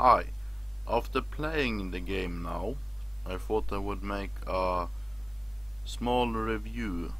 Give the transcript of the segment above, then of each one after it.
Hi, after playing the game now, I thought I would make a small review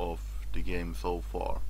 of the game so far.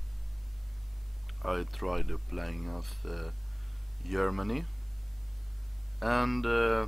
I tried playing as uh, Germany. And uh,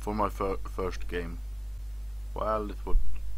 for my fir first game. Well it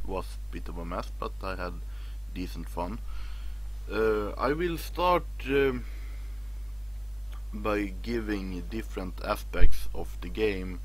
was a bit of a mess but I had decent fun. Uh, I will start um, by giving different aspects of the game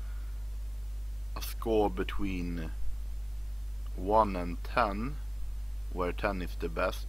a score between 1 and 10 where 10 is the best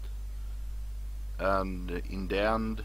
and in the end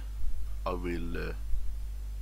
I will uh,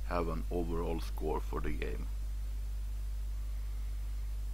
have an overall score for the game.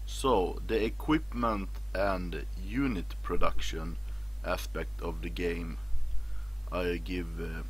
So, the equipment and unit production aspect of the game I give uh,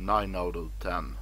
9 out of 10.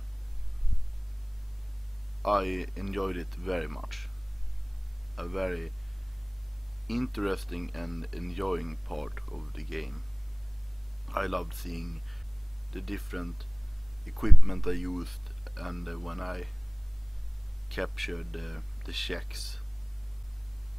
I enjoyed it very much. A very interesting and enjoying part of the game. I loved seeing the different equipment I used and uh, when I captured uh, the Czechs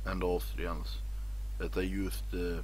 and Austrians that I used the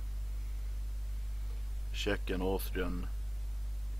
Czech and Austrian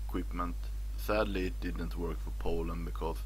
equipment. Sadly it didn't work for Poland because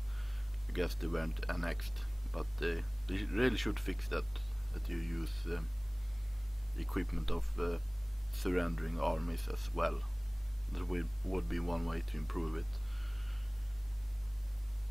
I guess they weren't annexed but uh, they really should fix that that you use um, equipment of uh, surrendering armies as well. That would, would be one way to improve it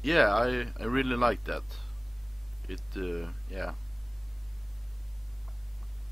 yeah, I I really like that. It uh, yeah.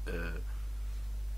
Uh,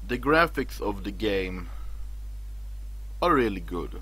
the graphics of the game are really good.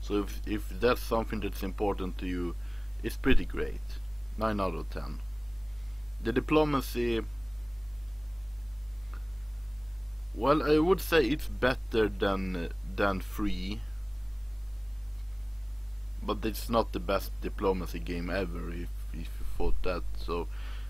So if if that's something that's important to you, it's pretty great. Nine out of ten. The diplomacy. Well, I would say it's better than than free but it's not the best diplomacy game ever if, if you thought that so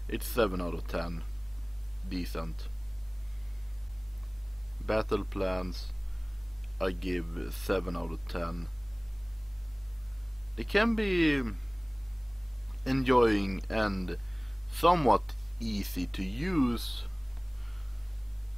it's 7 out of 10 decent battle plans I give 7 out of 10 they can be enjoying and somewhat easy to use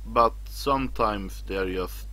but sometimes they're just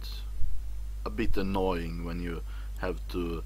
a bit annoying when you have to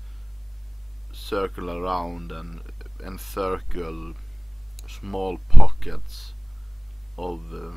circle around and encircle small pockets of uh,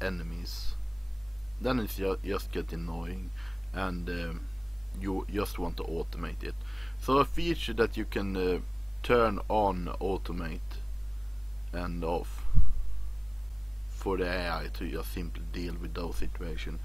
enemies. Then it's just get annoying and uh, you just want to automate it so a feature that you can uh, turn on automate and off for the AI to just simply deal with those situations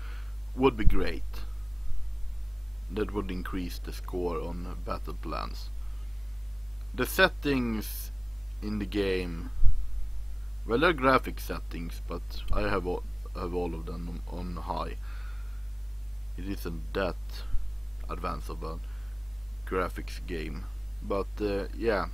would be great that would increase the score on battle plans. The settings in the game, well they're graphic settings but I have all, have all of them on, high. It isn't that advanced of a graphics game. But uh, yeah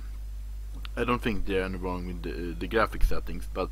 I don't think there's any wrong with the, uh, the graphic settings but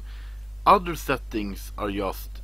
other settings are just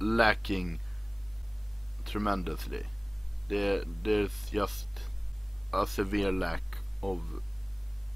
lacking tremendously. There there's just a severe lack of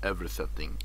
every setting.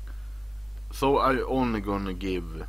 So I only gonna give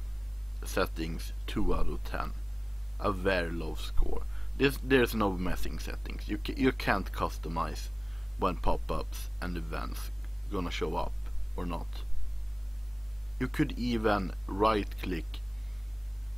settings 2 out of 10 a very low score there's, there's no messing settings you, ca you can't customize when pop-ups and events gonna show up or not you could even right click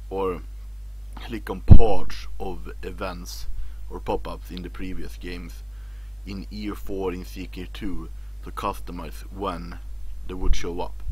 or click on parts of events or pop-ups in the previous games in EU4 in CK2 to customize when they would show up.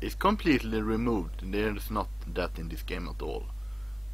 It's completely removed, there's not that in this game at all.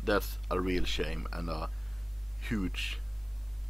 That's a real shame and a huge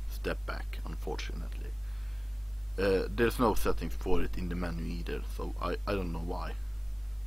step back, unfortunately. Uh, there's no settings for it in the menu either, so I, I don't know why.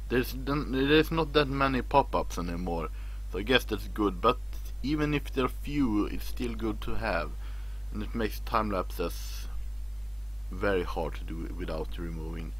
There's there's not that many pop-ups anymore, so I guess that's good, but even if they're few, it's still good to have. And it makes time lapses very hard to do without removing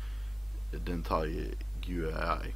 the entire GUI.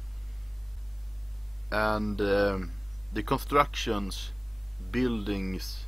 And um, the constructions, buildings,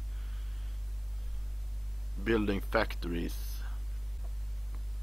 building factories.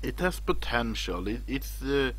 It has potential. It, it's uh,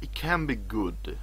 it can be good,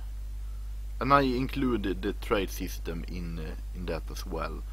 and I included the trade system in uh, in that as well.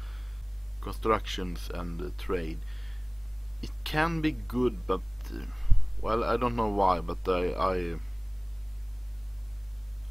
Constructions and uh, trade. It can be good, but uh, well, I don't know why, but I I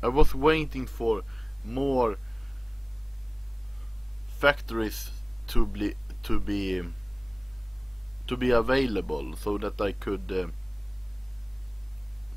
I was waiting for more factories to be to be to be available so that I could uh,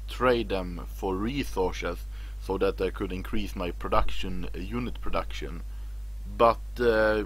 trade them for resources so that I could increase my production uh, unit production. But uh,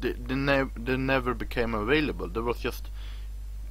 they, they, ne they never became available. There was just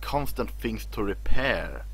constant things to repair.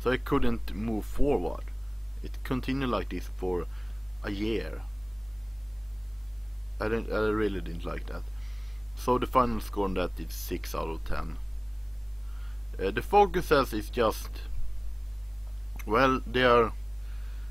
So I couldn't move forward. It continued like this for a year I didn't I really didn't like that so the final score on that is 6 out of 10. Uh, the focuses is just, well, they are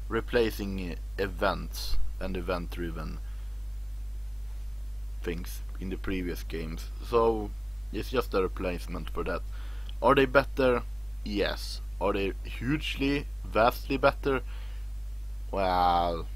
replacing uh, events and event driven things in the previous games. So it's just a replacement for that. Are they better? Yes. Are they hugely, vastly better? Well,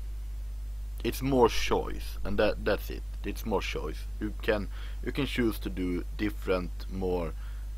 it's more choice, and that that's it. It's more choice. You can you can choose to do different, more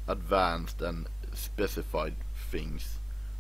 advanced and specified things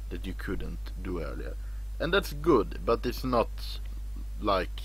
that you couldn't do earlier. And that's good, but it's not like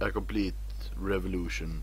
a complete revolution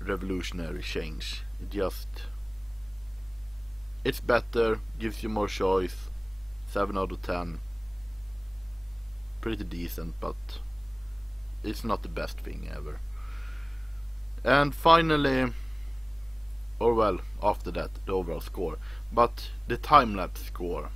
revolutionary change. It just it's better, gives you more choice. 7 out of 10. Pretty decent, but it's not the best thing ever. And finally, or well, after that, the overall score. But the time-lapse score.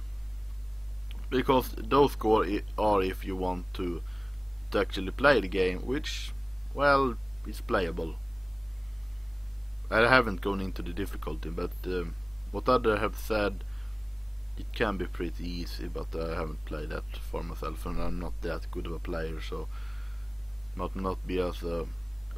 Because those scores are if you want to, to actually play the game, which, well, is playable. I haven't gone into the difficulty, but um, what others have said, it can be pretty easy, but I haven't played that for myself, and I'm not that good of a player, so not not be as a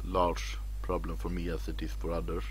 large problem for me as it is for others.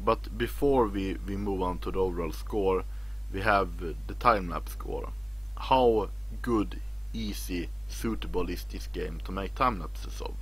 But before we, we move on to the overall score, we have the time-lapse score. How good, easy, suitable is this game to make time-lapses of?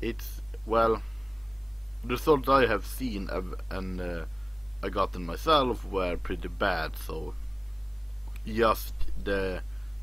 It's, well, the results I have seen and uh, I gotten myself were pretty bad, so just the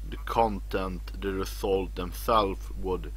the content, the result themselves would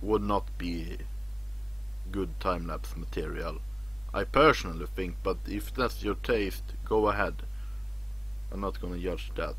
would not be good time-lapse material. I personally think, but if that's your taste, go ahead. I'm not gonna judge that.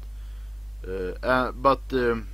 Uh, uh, but um,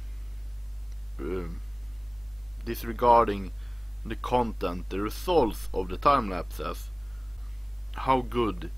uh, disregarding the content, the results of the time lapses, how good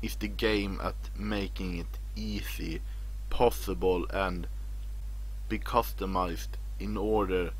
is the game at making it easy, possible, and be customized in order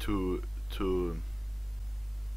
to to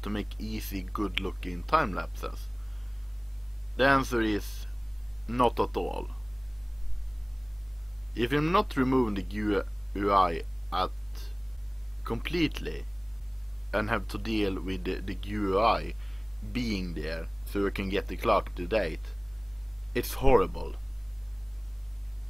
to make easy good looking time lapses? The answer is not at all. If you're not removing the GUI at completely and have to deal with the, the GUI being there so you can get the clock to date, it's horrible.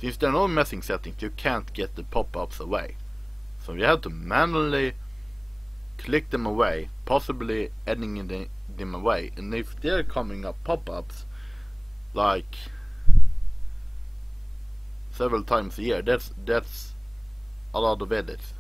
Since there are no messing settings, you can't get the pop-ups away. So you have to manually click them away, possibly editing them away. And if they're coming up pop-ups, like several times a year, that's that's a lot of edits.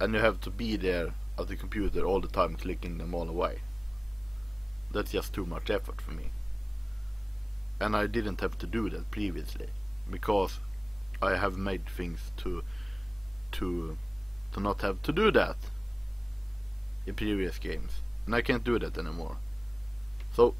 And you have to be there at the computer all the time clicking them all away. That's just too much effort for me. And I didn't have to do that previously because I have made things to to to not have to do that in previous games. And I can't do that anymore. So,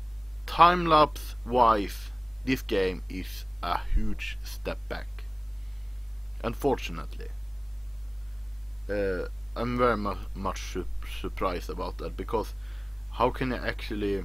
time-lapse wise, this game is a huge step back. Unfortunately. Uh, I'm very mu much su surprised about that because how can you actually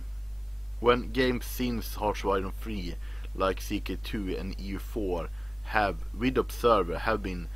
when games seems hardwired and free like CK2 and EU4 have with Observer have been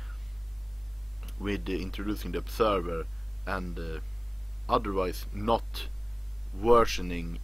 with uh, introducing the Observer and uh, otherwise not versioning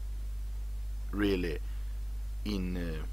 really in uh,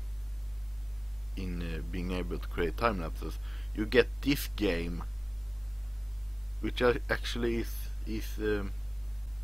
in uh, being able to create time lapses. You get this game which actually is is um,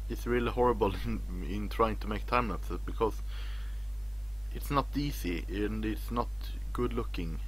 is really horrible in, in trying to make time lapses because it's not easy and it's not good looking.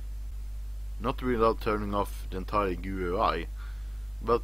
Not without turning off the entire GUI but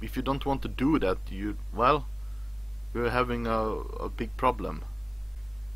if you don't want to do that you well you're having a, a big problem.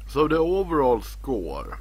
So the overall score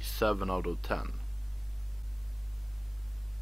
is 7 out of 10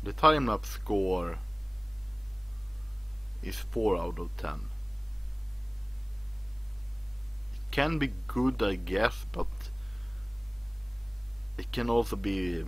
the time-lapse score is 4 out of 10 it can be good I guess but it can also be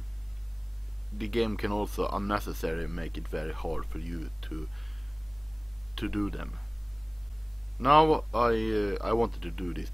the game can also unnecessarily make it very hard for you to to do them. Now I uh, I wanted to do this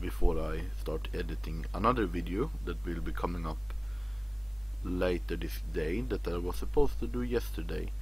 before I start editing another video that will be coming up later this day that I was supposed to do yesterday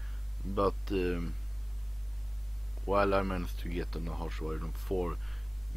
but um, while I managed to get on a Hearts of Iron 4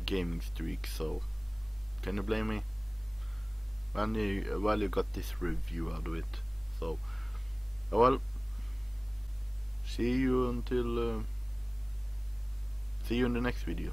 gaming streak so can you blame me? When you, well you got this review out of it so well see you until uh, see you in the next video